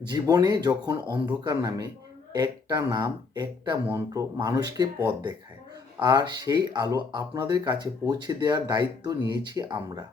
জীবনে যখন অন্ধকার নামে একটা নাম একটা মন্ত্র মানুষকে পথ দেখায় আর সেই আলো আপনাদের কাছে পৌঁছে দেওয়ার দায়িত্ব নিয়েছি আমরা।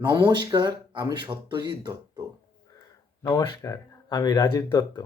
নমস্কার আমি সত্যজিৎ দত্ত। নমস্কার আমি রাজীব দত্ত।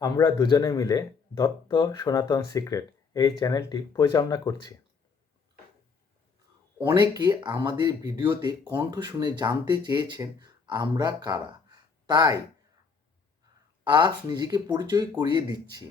আমরা দুজনে মিলে দত্ত সনাতন সিক্রেট এই চ্যানেলটি পরিচালনা করছি। অনেকে আমাদের ভিডিওতে কণ্ঠ শুনে জানতে চেয়েছেন আমরা কারা? তাই আজ নিজেকে পরিচয় করিয়ে দিচ্ছি।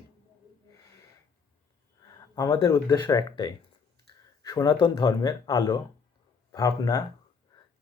আমাদের উদ্দেশ্য একটাই, সনাতন ধর্মের আলো, ভাবনা,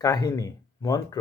কাহিনী, মন্ত্র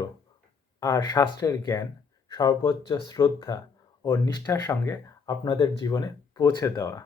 আর শাস্ত্রের জ্ঞান সর্বোচ্চ শ্রদ্ধা ও নিষ্ঠার সঙ্গে আপনাদের জীবনে পৌঁছে দেওয়া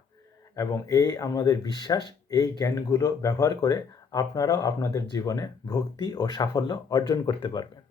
এবং এই আমাদের বিশ্বাস, এই জ্ঞানগুলো ব্যবহার করে আপনারাও আপনাদের জীবনে ভক্তি ও সাফল্য অর্জন করতে পারবেন।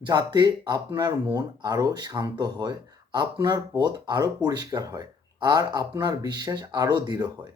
যাতে আপনার মন আরও শান্ত হয় আপনার পথ আরও পরিষ্কার হয় আর আপনার বিশ্বাস আরও দৃঢ় হয়।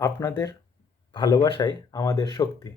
আপনাদের ভালোবাসাই আমাদের শক্তি।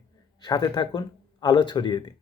সাথে থাকুন আলো ছড়িয়ে দিন।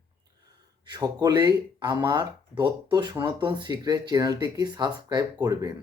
সকলেই আমার দত্ত সনাতন সিক্রেট চ্যানেলটিকে সাবস্ক্রাইব করবেন।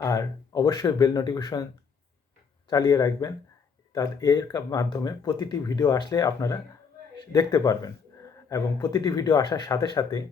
আর অবশ্যই বেল নোটিফিকেশন চালিয়ে রাখবেন। তা এর মাধ্যমে প্রতিটি ভিডিও আসলে আপনারা দেখতে পারবেন। এবং প্রতিটি ভিডিও আসার সাথে সাথে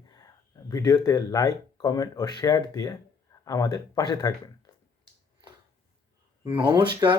ভিডিওতে লাইক কমেন্ট ও শেয়ার দিয়ে আমাদের পাশে থাকবেন। নমস্কার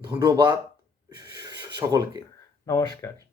ধন্যবাদ সকলকে। নমস্কার।